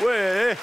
Uè.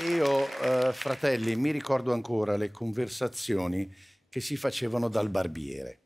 Io, eh, fratelli, mi ricordo ancora le conversazioni che si facevano dal barbiere.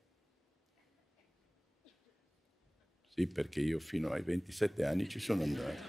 Sì, perché io fino ai 27 anni ci sono andato.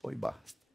Poi basta.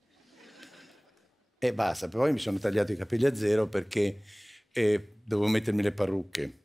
E basta, poi mi sono tagliato i capelli a zero perché eh, dovevo mettermi le parrucche.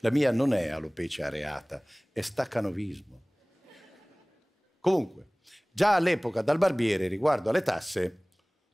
La mia non è alopecia areata, è staccanovismo. Comunque, già all'epoca dal barbiere riguardo alle tasse,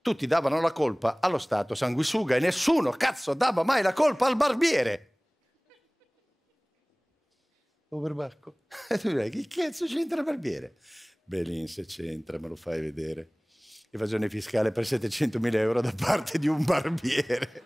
tutti davano la colpa allo Stato sanguisuga e nessuno, cazzo, dava mai la colpa al barbiere. Overbacco. E tu direi, che cazzo c'entra il barbiere? Belin se c'entra, me lo fai vedere. Evasione fiscale per 700.000 euro da parte di un barbiere.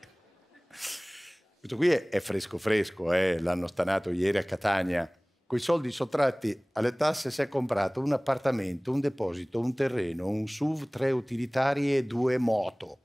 Questo qui è, fresco fresco, eh? l'hanno stanato ieri a Catania. Con i soldi sottratti alle tasse si è comprato un appartamento, un deposito, un terreno, un SUV, tre utilitari e due moto.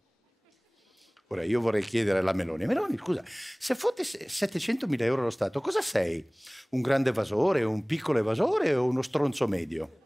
Ora io vorrei chiedere alla Meloni, Meloni scusa, se fotti 700.000 euro allo Stato, cosa sei? Un grande evasore, un piccolo evasore o uno stronzo medio?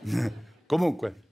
Comunque,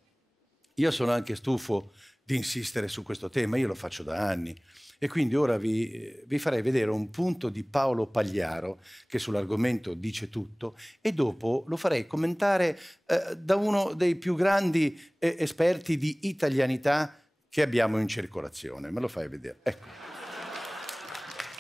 io sono anche stufo di insistere su questo tema, io lo faccio da anni. E quindi ora vi, vi, farei vedere un punto di Paolo Pagliaro che sull'argomento dice tutto e dopo lo farei commentare eh, da uno dei più grandi eh, esperti di italianità che abbiamo in circolazione. Me lo fai vedere? Ecco.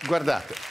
Guardate.